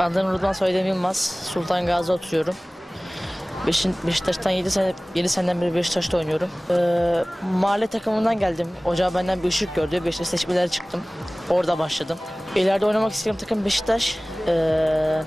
Anadolu'dan soyadım Yılmaz. Sultan Gazi oturuyorum. Beşin, Beşiktaş'tan 7 sene 7 seneden beri Beşiktaş'ta oynuyorum. Ee, mahalle takımından geldim. Ocağı benden bir ışık gördü. Beşiktaş seçmelere çıktım. Orada başladım. İleride oynamak istediğim takım Beşiktaş. Ee,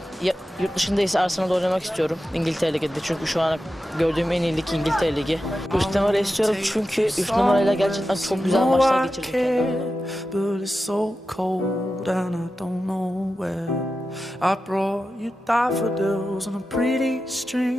yurt dışında ise Arsenal'da oynamak istiyorum. İngiltere Ligi'nde. Çünkü şu an gördüğüm en iyi lig İngiltere Ligi. 3 numara istiyorum çünkü 3 numarayla gerçekten çok güzel maçlar where. I brought you daffodils on a pretty string,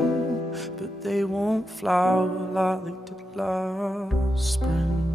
but they won't flower like they did last spring.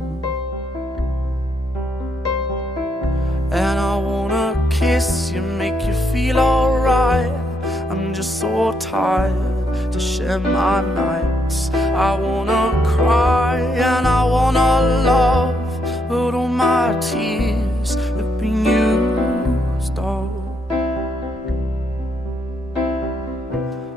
And I wanna kiss you, make you feel alright. I'm just so tired to share my nights. I wanna cry and I wanna love, but all my tears have been used up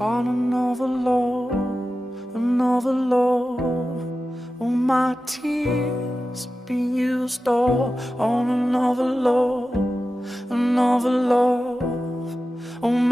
on another love, another love. All my tears have been used up on another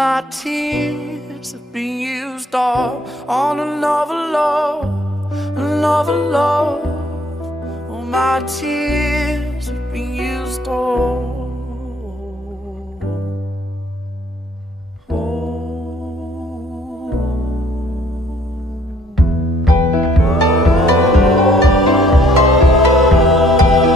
my tears have been used all on another love, another love. All my tears have been used all.